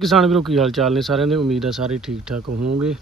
ਕਿਸਾਨ ਵੀਰੋ, ਕੀ ਹਾਲ ਚਾਲ ਨੇ ਸਾਰਿਆਂ ਦੇ? ਉਮੀਦ ਆ ਸਾਰੇ ਠੀਕ ਠਾਕ ਹੋਵੋਗੇ।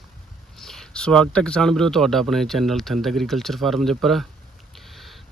ਸਵਾਗਤ ਹੈ ਕਿਸਾਨ ਵੀਰੋ, ਤੁਹਾਡਾ ਆਪਣੇ ਚੈਨਲ ਥਿੰਦ ਐਗਰੀਕਲਚਰ ਫਾਰਮ ਦੇ ਉੱਪਰ।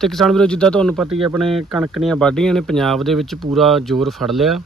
ਤੇ ਕਿਸਾਨ ਵੀਰੋ, ਜਿੱਦਾਂ ਤੁਹਾਨੂੰ ਪਤਾ ਹੀ ਹੈ, ਆਪਣੇ ਕਣਕ ਦੀਆਂ ਵਾਢੀਆਂ ਨੇ, ਪੰਜਾਬ ਦੇ ਵਿੱਚ ਪੂਰਾ ਜ਼ੋਰ ਫੜ ਲਿਆ।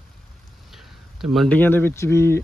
ਤੇ ਮੰਡੀਆਂ ਦੇ ਵਿੱਚ ਵੀ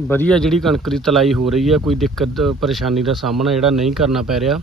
ਵਧੀਆ ਜਿਹੜੀ ਕਣਕ ਦੀ ਤਲਾਈ ਹੋ ਰਹੀ ਹੈ, ਕੋਈ ਦਿੱਕਤ, ਪਰੇਸ਼ਾਨੀ ਦਾ ਸਾਹਮਣਾ ਜਿਹੜਾ ਨਹੀਂ ਕਰਨਾ ਪੈ ਰਿਹਾ।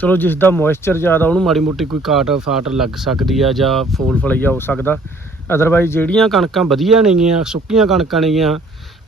ਚਲੋ, ਜਿਸ ਦਾ ਮੋਇਸਚਰ ਜ਼ਿਆਦਾ, ਉਹਨੂੰ ਮਾੜੀ ਮੋਟੀ ਕੋਈ ਕਾਟ ਫਾਟ ਲੱਗ ਸਕਦੀ ਆ ਜਾਂ ਫੋਲ ਫਲਈਆ ਹੋ ਸਕਦਾ। ਅਦਰਵਾਈਜ਼ ਜਿਹੜੀਆਂ ਕਣਕਾਂ ਵਧੀਆ ਨੇਗੀਆਂ, ਸੁੱਕੀਆਂ ਕਣਕਾਂ ਨੇਗੀਆਂ,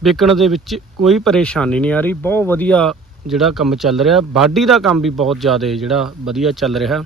ਵਿਕਣ ਦੇ ਵਿੱਚ ਕੋਈ ਪਰੇਸ਼ਾਨੀ ਨਹੀਂ ਆ ਰਹੀ। ਬਹੁਤ ਵਧੀਆ ਜਿਹੜਾ ਕੰਮ ਚੱਲ ਰਿਹਾ। ਬਾਡੀ ਦਾ ਕੰਮ ਵੀ ਬਹੁਤ ਜ਼ਿਆਦਾ ਜਿਹੜਾ ਵਧੀਆ ਚੱਲ ਰਿਹਾ।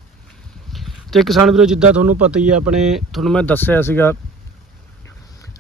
ਤੇ ਕਿਸਾਨ ਵੀਰੋ, ਜਿੱਦਾਂ ਤੁਹਾਨੂੰ ਪਤਾ ਹੀ ਹੈ ਆਪਣੇ ਤੁਹਾਨੂੰ ਮੈਂ ਦੱਸਿਆ ਸੀਗਾ,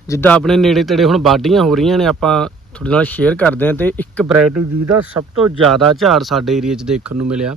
ਜਿੱਦਾਂ ਆਪਣੇ ਨੇੜੇ ਤੇੜੇ ਹੁਣ ਬਾਡੀਆਂ ਹੋ ਰਹੀਆਂ ਨੇ, ਆਪਾਂ ਤੁਹਾਡੇ ਨਾਲ ਸ਼ੇਅਰ ਕਰਦੇ ਹਾਂ ਤੇ ਇੱਕ ਵੈਰਾਈਟੀ ਜਿਹਦਾ ਸਭ ਤੋਂ ਜ਼ਿਆਦਾ ਝਾੜ ਸਾਡੇ ਏਰੀਆ 'ਚ ਦੇਖਣ ਨੂੰ ਮਿਲਿਆ।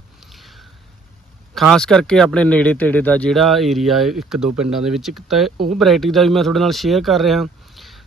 ਖਾਸ ਕਰਕੇ ਆਪਣੇ ਨੇੜੇ ਤੇੜੇ ਦਾ ਜਿਹੜਾ ਏਰੀਆ ਇੱਕ ਦੋ ਪਿੰਡਾਂ ਦੇ ਵਿੱਚ ਤਾਂ ਉਹ ਵੈਰਾਈਟੀ ਦਾ ਵੀ ਮੈਂ ਤੁਹਾਡੇ ਨਾਲ ਸ਼ੇਅਰ ਕਰ ਰਿਹਾ।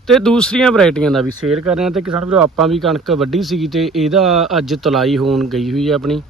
ਤੇ ਦੂਸਰੀਆਂ ਵੈਰਾਈਟੀਆਂ ਦਾ ਵੀ ਸ਼ੇਅਰ ਕਰ ਰਿਹਾ ਤੇ ਕਿਸਾਨ ਵੀਰੋ ਆਪਾਂ ਵੀ ਕਣਕ ਵੱਢੀ ਸੀਗੀ ਤੇ ਇਹਦਾ ਅੱਜ ਤਲਾਈ ਹੋਣ ਗਈ ਹੋਈ ਹੈ ਆਪਣੀ।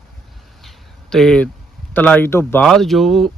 ਤੇ ਤਲਾਈ ਤੋਂ ਬਾਅਦ ਜੋ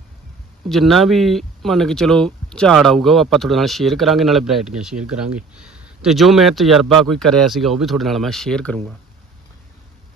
ਜਿੰਨਾ ਵੀ ਮੰਨ ਕੇ ਚਲੋ ਝਾੜ ਆਊਗਾ ਉਹ ਆਪਾਂ ਤੁਹਾਡੇ ਨਾਲ ਸ਼ੇਅਰ ਕਰਾਂਗੇ, ਨਾਲੇ ਵੈਰਾਈਟੀਆਂ ਸ਼ੇਅਰ ਕਰਾਂਗੇ। ਤੇ ਜੋ ਮੈਂ ਤਜਰਬਾ ਕੋਈ ਕਰਿਆ ਸੀਗਾ ਉਹ ਵੀ ਤੁਹਾਡੇ ਨਾਲ ਮੈਂ ਸ਼ੇਅਰ ਕਰੂੰਗਾ।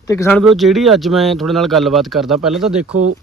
ਤੇ ਕਿਸਾਨ ਵੀਰੋ, ਜਿਹੜੀ ਅੱਜ ਮੈਂ ਤੁਹਾਡੇ ਨਾਲ ਗੱਲਬਾਤ ਕਰਦਾ, ਪਹਿਲਾਂ ਤਾਂ ਦੇਖੋ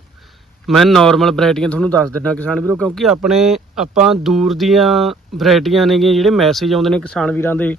ਮੈਂ ਨਾਰਮਲ ਵੈਰਾਈਟੀਆਂ ਤੁਹਾਨੂੰ ਦੱਸ ਦਿੰਦਾ ਕਿਸਾਨ ਵੀਰੋ, ਕਿਉਂਕਿ ਆਪਣੇ ਆਪਾਂ ਦੂਰ ਦੀਆਂ ਵੈਰਾਈਟੀਆਂ ਨੇਗੀਆਂ ਜਿਹੜੇ ਮੈਸੇਜ ਆਉਂਦੇ ਨੇ ਕਿਸਾਨ ਵੀਰਾਂ ਦੇ,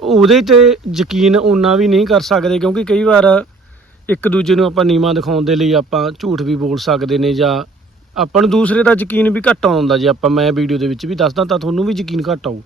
ਉਹਦੇ ਤੇ ਯਕੀਨ ਉਹਨਾਂ ਵੀ ਨਹੀਂ ਕਰ ਸਕਦੇ, ਕਿਉਂਕਿ ਕਈ ਵਾਰ ਇੱਕ ਦੂਜੇ ਨੂੰ ਆਪਾਂ ਨੀਵਾਂ ਦਿਖਾਉਣ ਦੇ ਲਈ ਆਪਾਂ ਝੂਠ ਵੀ ਬੋਲ ਸਕਦੇ ਨੇ ਜਾਂ ਆਪਾਂ ਨੂੰ ਦੂਸਰੇ ਦਾ ਯਕੀਨ ਵੀ ਘੱਟ ਆਉਂਦਾ ਜੇ ਆਪਾਂ ਮੈਂ ਵੀਡੀਓ ਦੇ ਵਿੱਚ ਵੀ ਦੱਸਦਾ ਤਾਂ ਤੁਹਾਨੂੰ ਵੀ ਯਕੀਨ ਘੱਟ ਆਊ।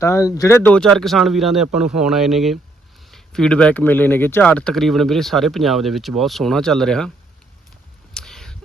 ਤਾਂ ਜਿਹੜੇ ਦੋ ਚਾਰ ਕਿਸਾਨ ਵੀਰਾਂ ਦੇ ਆਪਾਂ ਨੂੰ ਫੋਨ ਆਏ ਨੇਗੇ ਫੀਡਬੈਕ ਮਿਲੇ ਨੇਗੇ, ਝਾੜ ਤਕਰੀਬਨ ਵੀਰੇ ਸਾਰੇ ਪੰਜਾਬ ਦੇ ਵਿੱਚ ਬਹੁਤ ਸੋਹਣਾ ਚੱਲ ਰਿਹਾ।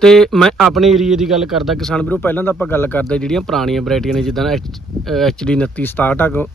ਤੇ ਮੈਂ ਆਪਣੇ ਏਰੀਏ ਦੀ ਗੱਲ ਕਰਦਾ, ਕਿਸਾਨ ਵੀਰੋ, ਪਹਿਲਾਂ ਤਾਂ ਆਪਾਂ ਗੱਲ ਕਰਦੇ ਜਿਹੜੀਆਂ ਪੁਰਾਣੀਆਂ ਵੈਰਾਈਟੀਆਂ ਨੇ, ਜਿੱਦਾਂ ਐਚਡੀ 29 67 ਆ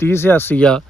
3086 ਆ,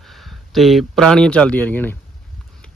ਤੇ ਪੁਰਾਣੀਆਂ ਚੱਲਦੀਆਂ ਰਹੀਆਂ ਨੇ।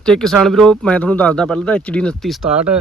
ਤੇ ਕਿਸਾਨ ਵੀਰੋ, ਮੈਂ ਤੁਹਾਨੂੰ ਦੱਸਦਾ ਪਹਿਲਾਂ ਤਾਂ ਐਚਡੀ 29 67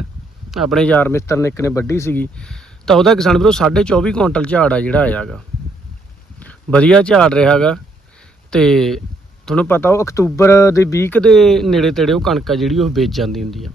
ਆਪਣੇ ਯਾਰ ਮਿੱਤਰ ਨੇ, ਇੱਕ ਨੇ ਵੱਡੀ ਸੀਗੀ, ਤਾਂ ਉਹਦਾ ਕਿਸਾਨ ਵੀਰੋ 24.5 ਕੁਇੰਟਲ ਝਾੜ ਆ ਜਿਹੜਾ ਆਇਆਗਾ ਵਧੀਆ ਝਾੜ ਰਿਹਾਗਾ ਤੇ ਤੁਹਾਨੂੰ ਪਤਾ ਉਹ ਅਕਤੂਬਰ ਦੇ 20 ਦੇ ਨੇੜੇ ਤੇੜੇ ਉਹ ਕਣਕ ਆ ਜਿਹੜੀ ਉਹ ਵੇਚ ਜਾਂਦੀ ਹੁੰਦੀ ਆ।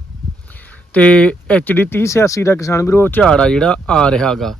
ਤੇ ਐਚਡੀ 3086 ਦਾ ਕਿਸਾਨ ਵੀਰੋ ਝਾੜ ਆ ਜਿਹੜਾ ਆ ਰਿਹਾਗਾ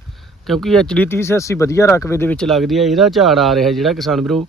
ਕਿਉਂਕਿ ਐਚਡੀ 3086 ਵਧੀਆ ਰਕਬੇ ਦੇ ਵਿੱਚ ਲੱਗਦੀ ਆ, ਇਹਦਾ ਝਾੜ ਆ ਰਿਹਾ ਜਿਹੜਾ ਕਿਸਾਨ ਵੀਰੋ,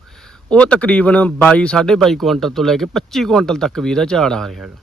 ਉਹ ਤਕਰੀਬਨ 22 22.5 ਕੁਇੰਟਲ ਤੋਂ ਲੈ ਕੇ 25 ਕੁਇੰਟਲ ਤੱਕ ਵੀ ਇਹਦਾ ਝਾੜ ਆ ਰਿਹਾ ਹੈਗਾ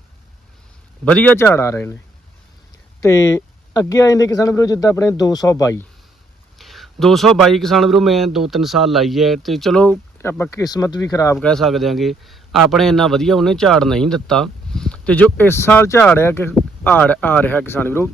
ਵਧੀਆ ਝਾੜ ਆ ਰਹੇ ਨੇ। ਤੇ ਅੱਗੇ ਆ ਜਾਂਦੇ ਕਿਸਾਨ ਵੀਰੋ, ਜਿੱਦਾਂ ਆਪਣੇ 222 222 ਕਿਸਾਨ ਵੀਰੋ, ਮੈਂ 2-3 ਸਾਲ ਲਾਈ ਹੈ ਤੇ ਚਲੋ ਆਪਾਂ ਕਿਸਮਤ ਵੀ ਖਰਾਬ ਕਹਿ ਸਕਦੇ ਆਂਗੇ। ਆਪਣੇ ਇੰਨਾ ਵਧੀਆ ਉਹਨੇ ਝਾੜ ਨਹੀਂ ਦਿੱਤਾ। ਤੇ ਜੋ ਇਸ ਸਾਲ ਝਾੜ ਆ ਕਿ ਆੜ ਆ ਰਿਹਾ ਕਿਸਾਨ ਵੀਰੋ।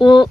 ਉਹ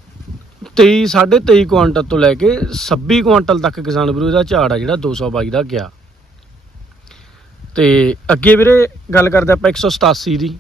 23 23.5 ਕੁਆਂਟਲ ਤੋਂ ਲੈ ਕੇ 26 ਕੁਆਂਟਲ ਤੱਕ ਕਿਸਾਨ ਵੀਰੋ ਇਹਦਾ ਝਾੜ ਆ ਜਿਹੜਾ 222 ਦਾ ਗਿਆ। ਤੇ ਅੱਗੇ ਵੀਰੇ ਗੱਲ ਕਰਦੇ ਆਪਾਂ 187 ਦੀ।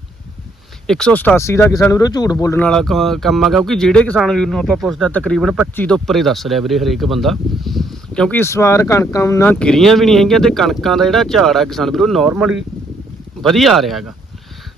187 ਦਾ ਕਿਸਾਨ ਵੀਰੋ ਝੂਠ ਬੋਲਣ ਵਾਲਾ ਕ- ਕੰਮ ਆ, ਕਿਉਂਕਿ ਜਿਹੜੇ ਕਿਸਾਨ ਵੀਰ ਨੂੰ ਆਪਾਂ ਪੁੱਛਦਾ ਤਕਰੀਬਨ 25 ਤੋਂ ਉੱਪਰ ਹੀ ਦੱਸ ਰਿਹਾ ਵੀਰੇ ਹਰੇਕ ਬੰਦਾ। ਕਿਉਂਕਿ ਇਸ ਵਾਰ ਕਣਕਾਂ ਨਾ ਗਿਰੀਆਂ ਵੀ ਨਹੀਂ ਹੈਗੀਆਂ ਤੇ ਕਣਕਾਂ ਦਾ ਜਿਹੜਾ ਝਾੜ ਆ ਕਿਸਾਨ ਵੀਰੋ ਨਾਰਮਲੀ ਵਧੀਆ ਆ ਰਿਹਾ ਹੈਗਾ।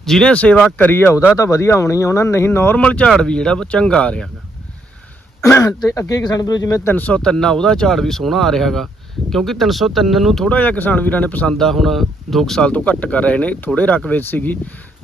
ਜਿਹਨੇ ਸੇਵਾ ਕਰੀ ਆ, ਉਹਦਾ ਤਾਂ ਵਧੀਆ ਆਉਣੀ ਆ, ਉਹਨਾਂ ਨਹੀਂ ਨਾਰਮਲ ਝਾੜ ਵੀ ਜਿਹੜਾ ਚੰਗਾ ਆ ਰਿਹਾ ਹੈਗਾ। ਤੇ ਅੱਗੇ ਕਿਸਾਨ ਵੀਰੋ, ਜਿਵੇਂ 303 ਆ, ਉਹਦਾ ਝਾੜ ਵੀ ਸੋਹਣਾ ਆ ਰਿਹਾ ਹੈਗਾ। ਕਿਉਂਕਿ 303 ਨੂੰ ਥੋੜਾ ਜਿਹਾ ਕਿਸਾਨ ਵੀਰਾਂ ਨੇ ਪਸੰਦ ਆ, ਹੁਣ 2 ਸਾਲ ਤੋਂ ਘੱਟ ਕਰ ਰਹੇ ਨੇ ਥੋੜੇ ਰਕਬੇ 'ਚ ਸੀਗੀ।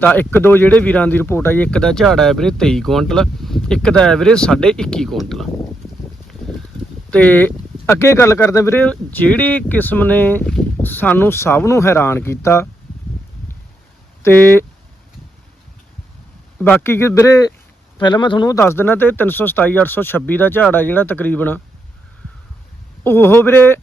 ਤਾਂ ਇੱਕ ਦੋ ਜਿਹੜੇ ਵੀਰਾਂ ਦੀ ਰਿਪੋਰਟ ਆਈ, ਇੱਕ ਦਾ ਝਾੜ ਆਇਆ ਵੀਰੇ 23 ਕੁਇੰਟਲ, ਇੱਕ ਦਾ ਆਇਆ ਵੀਰੇ 21.5 ਕੁਇੰਟਲ। ਤੇ ਅੱਗੇ ਗੱਲ ਕਰਦੇ ਵੀਰੇ, ਜਿਹੜੀ ਕਿਸਮ ਨੇ ਸਾਨੂੰ ਸਭ ਨੂੰ ਹੈਰਾਨ ਕੀਤਾ, ਤੇ ਬਾਕੀ ਕਿ ਵੀਰੇ ਪਹਿਲਾਂ ਮੈਂ ਤੁਹਾਨੂੰ ਉਹ ਦੱਸ ਦਿੰਦਾ ਤੇ 327 826 ਦਾ ਝਾੜ ਆ ਜਿਹੜਾ ਤਕਰੀਬਨ। ਉਹ ਵੀਰੇ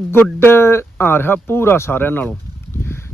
ਗੁੱਡ ਆ ਰਿਹਾ ਪੂਰਾ ਸਾਰਿਆਂ ਨਾਲੋਂ।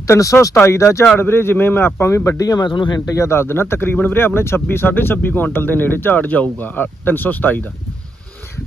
327 ਦਾ ਝਾੜ ਵੀਰੇ ਜਿਵੇਂ ਮੈਂ ਆਪਾਂ ਵੀ ਵੱਢੀ ਆ ਮੈਂ ਤੁਹਾਨੂੰ ਹਿੰਟ ਜਾਂ ਦੱਸ ਦਿੰਦਾ ਤਕਰੀਬਨ ਵੀਰੇ ਆਪਣੇ 26 26 ਕੁਇੰਟਲ ਦੇ ਨੇੜੇ ਝਾੜ ਜਾਊਗਾ ਅ, 327 ਦਾ।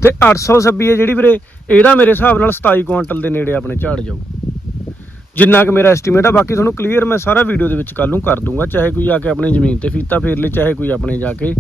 ਤੇ 826 ਹੈ ਜਿਹੜੀ ਵੀਰੇ ਇਹਦਾ ਮੇਰੇ ਹਿਸਾਬ ਨਾਲ 27 ਕੁਇੰਟਲ ਦੇ ਨੇੜੇ ਆਪਣੇ ਝਾੜ ਜਾਊ। ਜਿੰਨਾ ਕਿ ਮੇਰਾ ਐਸਟੀਮੇਟ ਆ, ਬਾਕੀ ਤੁਹਾਨੂੰ ਕਲੀਅਰ ਮੈਂ ਸਾਰਾ ਵੀਡੀਓ ਦੇ ਵਿੱਚ ਕੱਲ ਨੂੰ ਕਰ ਦੂੰਗਾ। ਚਾਹੇ ਕੋਈ ਆ ਕੇ ਆਪਣੀ ਜ਼ਮੀਨ ਤੇ ਫੀਤਾ ਫੇਰ ਲੇ, ਚਾਹੇ ਕੋਈ ਆਪਣੇ ਜਾ ਕੇ।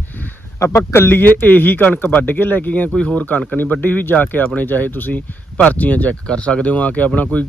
ਆਪਾਂ ਕੱਲੀਏ ਇਹੀ ਕਣਕ ਵੱਢ ਕੇ ਲੈ ਕੇ ਗਏ ਕੋਈ ਹੋਰ ਕਣਕ ਨਹੀਂ ਵੱਢੀ ਵੀ ਜਾ ਕੇ ਆਪਣੇ ਚਾਹੇ ਤੁਸੀਂ ਪਰਚੀਆਂ ਚੈੱਕ ਕਰ ਸਕਦੇ ਹੋ, ਆ ਕੇ ਆਪਣਾ ਕੋਈ,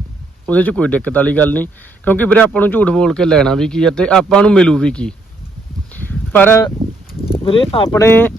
ਉਹਦੇ 'ਚ ਕੋਈ ਦਿੱਕਤ ਵਾਲੀ ਗੱਲ ਨਹੀਂ। ਕਿਉਂਕਿ ਵੀਰੇ ਆਪਾਂ ਨੂੰ ਝੂਠ ਬੋਲ ਕੇ ਲੈਣਾ ਵੀ ਕੀ ਹੈ ਤੇ ਆਪਾਂ ਨੂੰ ਮਿਲੂ ਵੀ ਕੀ। ਪਰ ਵੀਰੇ ਆਪਣੇ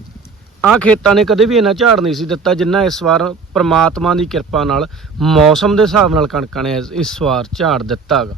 ਆ ਖੇਤਾਂ ਨੇ ਕਦੇ ਵੀ ਇੰਨਾ ਝਾੜ ਨਹੀਂ ਸੀ ਦਿੱਤਾ ਜਿੰਨਾ ਇਸ ਵਾਰ ਪ੍ਰਮਾਤਮਾ ਦੀ ਕਿਰਪਾ ਨਾਲ ਮੌਸਮ ਦੇ ਹਿਸਾਬ ਨਾਲ ਕਣਕਾਂ ਨੇ ਇਸ- ਵਾਰ ਝਾੜ ਦਿੱਤਾ ਹੈਗਾ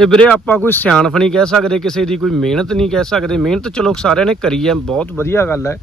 ਇਹ ਵੀਰੇ ਆਪਾਂ ਕੋਈ ਸਿਆਣਫ ਨਹੀਂ ਕਹਿ ਸਕਦੇ, ਕਿਸੇ ਦੀ ਕੋਈ ਮਿਹਨਤ ਨਹੀਂ ਕਹਿ ਸਕਦੇ। ਮਿਹਨਤ ਚਲੋ ਸਾਰਿਆਂ ਨੇ ਕਰੀ ਹੈ, ਬਹੁਤ ਵਧੀਆ ਗੱਲ ਹੈ।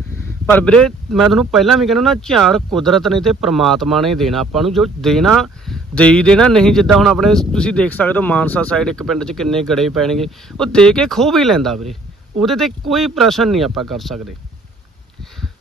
ਪਰ ਵੀਰੇ ਮੈਂ ਤੁਹਾਨੂੰ ਪਹਿਲਾਂ ਵੀ ਕਹਿੰਦਾ ਨਾ, ਝਾੜ ਕੁਦਰਤ ਨੇ ਤੇ ਪ੍ਰਮਾਤਮਾ ਨੇ ਦੇਣਾ। ਆਪਾਂ ਨੂੰ ਜੋ ਦੇਣਾ, ਦੇਈ ਦੇਣਾ, ਨਹੀਂ ਜਿੱਦਾਂ ਹੁਣ ਆਪਣੇ ਤੁਸੀਂ ਦੇਖ ਸਕਦੇ ਹੋ, ਮਾਨਸਾ ਸਾਈਡ ਇੱਕ ਪਿੰਡ 'ਚ ਕਿੰਨੇ ਗੜੇ ਪੈਣਗੇ। ਉਹ ਦੇ ਕੇ ਖੋ ਵੀ ਲੈਂਦਾ ਵੀਰੇ। ਉਹਦੇ ਤੇ ਕੋਈ ਪ੍ਰਸ਼ਨ ਨਹੀਂ ਆਪਾਂ ਕਰ ਸਕਦੇ।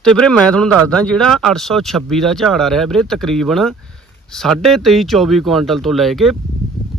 ਤੇ ਵੀਰੇ ਮੈਂ ਤੁਹਾਨੂੰ ਦੱਸਦਾ ਜਿਹੜਾ 826 ਦਾ ਝਾੜ ਆ ਰਿਹਾ ਵੀਰੇ ਤਕਰੀਬਨ 23.5 24 ਕੁਇੰਟਲ ਤੋਂ ਲੈ ਕੇ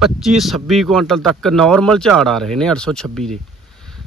25 26 ਕੁਇੰਟਲ ਤੱਕ ਨਾਰਮਲ ਝਾੜ ਆ ਰਹੇ ਨੇ 826 ਦੇ।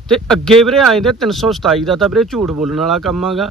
ਤੇ ਅੱਗੇ ਵੀਰੇ ਆਏ ਦੇ 327 ਦਾ ਤਾਂ ਵੀਰੇ ਝੂਠ ਬੋਲਣ ਵਾਲਾ ਕੰਮ ਆਗਾ।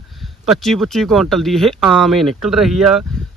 25 25 ਕੁਇੰਟਲ ਦੀ ਇਹ ਆਮ ਹੀ ਨਿਕਲ ਰਹੀ ਆ।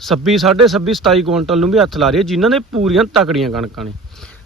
26 26 27 ਕੁਇੰਟਲ ਨੂੰ ਵੀ ਹੱਥ ਲਾ ਰਹੀ ਹੈ ਜਿਨ੍ਹਾਂ ਦੇ ਪੂਰੀਆਂ ਤਕੜੀਆਂ ਕਣਕਾਂ ਨੇ।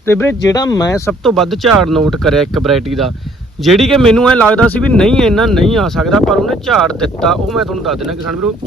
ਤੇ ਵੀਰੇ ਜਿਹੜਾ ਮੈਂ ਸਭ ਤੋਂ ਵੱਧ ਝਾੜ ਨੋਟ ਕਰਿਆ ਇੱਕ ਵੈਰਾਈਟੀ ਦਾ ਜਿਹੜੀ ਕਿ ਮੈਨੂੰ ਐ ਲੱਗਦਾ ਸੀ ਵੀ ਨਹੀਂ, ਇੰਨਾ ਨਹੀਂ ਆ ਸਕਦਾ, ਪਰ ਉਹਨੇ ਝਾੜ ਦਿੱਤਾ। ਉਹ ਮੈਂ ਤੁਹਾਨੂੰ ਦੱਸ ਦਿੰਦਾ ਕਿਸਾਨ ਵੀਰੋ,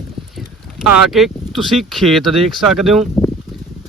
ਆ ਕੇ ਤੁਸੀਂ ਖੇਤ ਦੇਖ ਸਕਦੇ ਹੋ।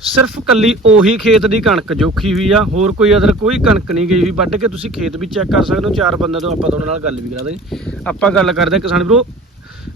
ਸਿਰਫ ਕੱਲੀ ਉਹੀ ਖੇਤ ਦੀ ਕਣਕ ਜੋਖੀ ਹੋਈ ਆ। ਹੋਰ ਕੋਈ ਅਦਰ ਕੋਈ ਕਣਕ ਨਹੀਂ ਗਈ ਹੋਈ। ਵੱਢ ਕੇ ਤੁਸੀਂ ਖੇਤ ਵੀ ਚੈੱਕ ਕਰ ਸਕਦੇ ਹੋ। ਚਾਰ ਬੰਦਿਆਂ ਤੋਂ ਆਪਾਂ ਤੁਹਾਡੇ ਨਾਲ ਗੱਲ ਵੀ ਕਰਾ ਦਾਂਗੇ। ਆਪਾਂ ਗੱਲ ਕਰਦੇ ਹਾਂ ਕਿਸਾਨ ਵੀਰੋ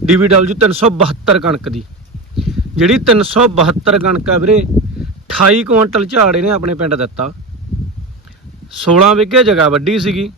DVW 372 ਕਣਕ ਦੀ। ਜਿਹੜੀ 372 ਕਣਕ ਆ ਵੀਰੇ 28 ਕੁਇੰਟਲ ਝਾੜ ਇਹਨੇ ਆਪਣੇ ਪਿੰਡ ਦਿੱਤਾ। 16 ਵਿਗੇ ਜਗ੍ਹਾ ਵੱਡੀ ਸੀਗੀ।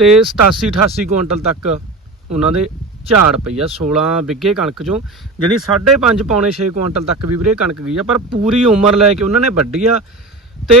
ਤੇ 87 88 ਕੁਇੰਟਲ ਤੱਕ ਉਹਨਾਂ ਦੇ ਝਾੜ ਪਈ ਆ 16 ਵਿਗੇ ਕਣਕ ਚੋਂ, ਜਿਹੜੀ 5.5 ਪੌਣੇ 6 ਕੁਇੰਟਲ ਤੱਕ ਵੀ ਵੀਰੇ ਕਣਕ ਗਈ ਆ, ਪਰ ਪੂਰੀ ਉਮਰ ਲੈ ਕੇ ਉਹਨਾਂ ਨੇ ਵੱਢੀ ਆ ਤੇ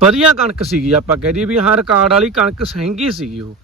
ਵਧੀਆ ਕਣਕ ਸੀਗੀ ਆਪਾਂ ਕਹਿ ਦਈਏ ਵੀ ਹਾਂ, ਰਿਕਾਰਡ ਵਾਲੀ ਕਣਕ ਸਹਿੰਗੀ ਸੀਗੀ ਉਹ।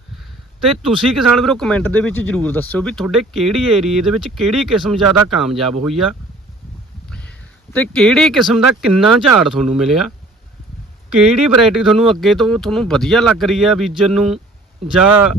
ਤੇ ਤੁਸੀਂ ਕਿਸਾਨ ਵੀਰੋ ਕਮੈਂਟ ਦੇ ਵਿੱਚ ਜਰੂਰ ਦੱਸਿਓ ਵੀ ਤੁਹਾਡੇ ਕਿਹੜੀ ਏਰੀਏ ਦੇ ਵਿੱਚ ਕਿਹੜੀ ਕਿਸਮ ਜ਼ਿਆਦਾ ਕਾਮਯਾਬ ਹੋਈ ਆ ਤੇ ਕਿਹੜੀ ਕਿਸਮ ਦਾ ਕਿੰਨਾ ਝਾੜ ਤੁਹਾਨੂੰ ਮਿਲਿਆ? ਕਿਹੜੀ ਵੈਰਾਈਟੀ ਤੁਹਾਨੂੰ ਅੱਗੇ ਤੋਂ ਤੁਹਾਨੂੰ ਵਧੀਆ ਲੱਗ ਰਹੀ ਆ ਬੀਜਣ ਨੂੰ? ਜਾਂ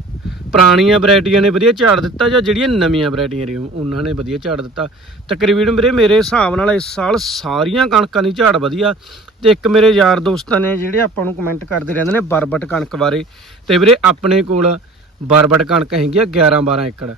ਪੁਰਾਣੀਆਂ ਵੈਰਾਈਟੀਆਂ ਨੇ ਵਧੀਆ ਝਾੜ ਦਿੱਤਾ ਜਾਂ ਜਿਹੜੀਆਂ ਨਵੀਆਂ ਵੈਰਾਈਟੀਆਂ ਰਹੀਆਂ ਉਹਨਾਂ ਨੇ ਵਧੀਆ ਝਾੜ ਦਿੱਤਾ? ਤਕਰੀਬਨ ਵੀਰੇ ਮੇਰੇ ਹਿਸਾਬ ਨਾਲ ਇਸ ਸਾਲ ਸਾਰੀਆਂ ਕਣਕਾਂ ਦੀ ਝਾੜ ਵਧੀਆ। ਤੇ ਇੱਕ ਮੇਰੇ ਯਾਰ ਦੋਸਤਾਂ ਨੇ ਜਿਹੜੇ ਆਪਾਂ ਨੂੰ ਕਮੈਂਟ ਕਰਦੇ ਰਹਿੰਦੇ ਨੇ ਬਰਬਟ ਕਣਕ ਬਾਰੇ। ਤੇ ਵੀਰੇ ਆਪਣੇ ਕੋਲ ਬਰਬਟ ਕਣਕ ਹੈਗੀ ਆ 11 12 ਏਕੜ।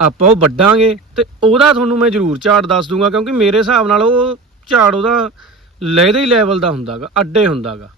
ਆਪਾਂ ਉਹ ਵੱਢਾਂਗੇ ਤੇ ਉਹਦਾ ਤੁਹਾਨੂੰ ਮੈਂ ਜ਼ਰੂਰ ਝਾੜ ਦੱਸ ਦੂੰਗਾ ਕਿਉਂਕਿ ਮੇਰੇ ਹਿਸਾਬ ਨਾਲ ਉਹ ਝਾੜ ਉਹਦਾ ਲੈਦੇ ਹੀ ਲੈਵਲ ਦਾ ਹੁੰਦਾਗਾ, ਅੱਡੇ ਹੁੰਦਾਗਾ।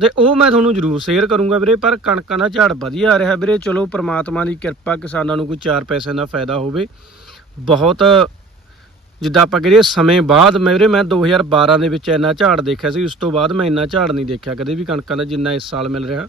ਤੇ ਉਹ ਮੈਂ ਤੁਹਾਨੂੰ ਜ਼ਰੂਰ ਸ਼ੇਅਰ ਕਰੂੰਗਾ ਵੀਰੇ, ਪਰ ਕਣਕਾਂ ਦਾ ਝਾੜ ਵਧੀਆ ਆ ਰਿਹਾ ਵੀਰੇ। ਚਲੋ, ਪ੍ਰਮਾਤਮਾ ਦੀ ਕਿਰਪਾ ਕਿਸਾਨਾਂ ਨੂੰ ਕੋਈ 4 ਪੈਸੇ ਦਾ ਫਾਇਦਾ ਹੋਵੇ। ਬਹੁਤ, ਜਿੱਦਾਂ ਆਪਾਂ ਕਹੀਏ ਸਮੇਂ ਬਾਅਦ ਮੈਂ ਵੀਰੇ, ਮੈਂ 2012 ਦੇ ਵਿੱਚ ਇੰਨਾ ਝਾੜ ਦੇਖਿਆ ਸੀ। ਉਸ ਤੋਂ ਬਾਅਦ ਮੈਂ ਇੰਨਾ ਝਾੜ ਨਹੀਂ ਦੇਖਿਆ ਕਦੇ ਵੀ ਕਣਕਾਂ ਦਾ ਜਿੰਨਾ ਇਸ ਸਾਲ ਮਿਲ ਰਿਹਾ।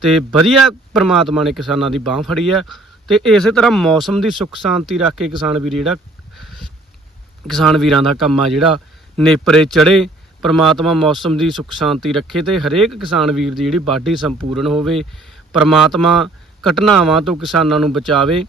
ਤੇ ਵਧੀਆ ਪ੍ਰਮਾਤਮਾ ਨੇ ਕਿਸਾਨਾਂ ਦੀ ਬਾਹ ਫੜੀ ਆ। ਤੇ ਇਸੇ ਤਰ੍ਹਾਂ ਮੌਸਮ ਦੀ ਸੁੱਖ ਸ਼ਾਂਤੀ ਰੱਖ ਕੇ ਕਿਸਾਨ ਵੀਰ ਜਿਹੜਾ, ਕਿਸਾਨ ਵੀਰਾਂ ਦਾ ਕੰਮ ਆ ਜਿਹੜਾ ਨੇਪਰੇ ਚੜੇ, ਪਰਮਾਤਮਾ ਮੌਸਮ ਦੀ ਸੁੱਖ ਸ਼ਾਂਤੀ ਰੱਖੇ ਤੇ ਹਰੇਕ ਕਿਸਾਨ ਵੀਰ ਦੀ ਜਿਹੜੀ ਬਾਢੀ ਸੰਪੂਰਨ ਹੋਵੇ। ਪਰਮਾਤਮਾ ਘਟਨਾਵਾਂ ਤੋਂ ਕਿਸਾਨਾਂ ਨੂੰ ਬਚਾਵੇ।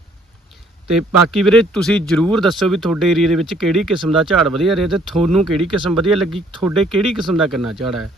ਤੇ ਬਾਕੀ ਵੀਰੇ, ਤੁਸੀਂ ਜਰੂਰ ਦੱਸੋ ਵੀ ਤੁਹਾਡੇ ਏਰੀਆ ਦੇ ਵਿੱਚ ਕਿਹੜੀ ਕਿਸਮ ਦਾ ਝਾੜ ਵਧੀਆ ਰਿਹਾ ਤੇ ਤੁਹਾਨੂੰ ਕਿਹੜੀ ਕਿਸਮ ਵਧੀਆ ਲੱਗੀ, ਤੁਹਾਡੇ ਕਿਹੜੀ ਕਿਸਮ ਦਾ ਕਿੰਨਾ ਝਾੜ ਹੈ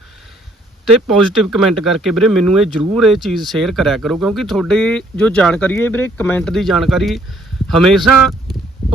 ਤੇ ਪੋਜ਼ਿਟਿਵ ਕਮੈਂਟ ਕਰਕੇ ਵੀਰੇ, ਮੈਨੂੰ ਇਹ ਜਰੂਰ ਇਹ ਚੀਜ਼ ਸ਼ੇਅਰ ਕਰਿਆ ਕਰੋ, ਕਿਉਂਕਿ ਤੁਹਾਡੇ ਜੋ ਜਾਣਕਾਰੀ ਹੈ ਵੀਰੇ ਕਮੈਂਟ ਦੀ ਜਾਣਕਾਰੀ ਹਮੇਸ਼ਾ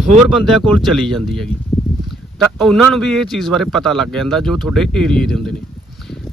ਹੋਰ ਬੰਦਿਆਂ ਕੋਲ ਚਲੀ ਜਾਂਦੀ ਹੈਗੀ। ਤਾਂ ਉਹਨਾਂ ਨੂੰ ਵੀ ਇਹ ਚੀਜ਼ ਬਾਰੇ ਪਤਾ ਲੱਗ ਜਾਂਦਾ ਜੋ ਤੁਹਾਡੇ ਏਰੀਏ ਦੇ ਹੁੰਦੇ ਨੇ।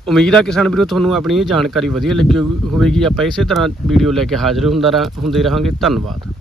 ਉਮੀਦ ਆ ਕਿਸਾਨ ਵੀਰੋ ਤੁਹਾਨੂੰ ਆਪਣੀ ਇਹ ਜਾਣਕਾਰੀ ਵਧੀਆ ਲੱਗੀ ਹੋਵੇਗੀ। ਆਪਾਂ ਇਸੇ ਤਰ੍ਹਾਂ ਵੀਡੀਓ ਲੈ ਕੇ ਹਾਜ਼ਰ ਹੁੰਦਾ ਰਾਂ- ਹੁੰਦੇ ਰਹਾਂਗੇ। ਧੰਨਵਾਦ।